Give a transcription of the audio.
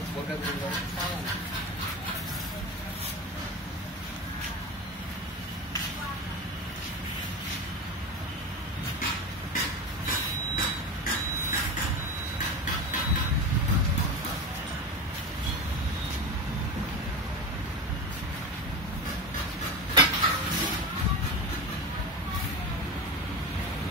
experience? What goes into